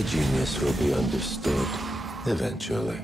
My genius will be understood eventually.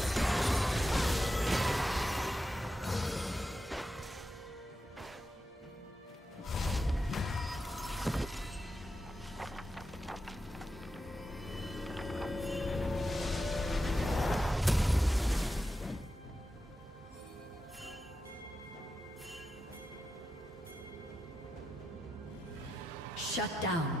Shut down.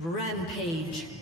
Rampage.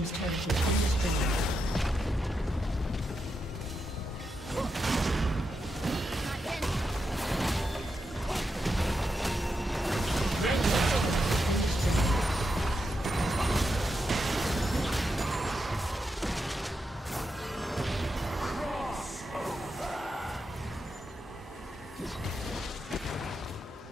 Team's turret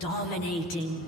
Dominating.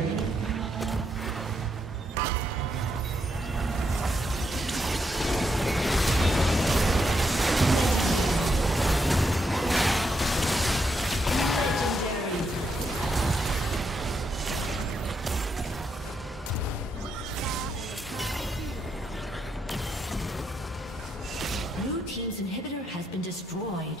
Destroyed.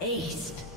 Aced.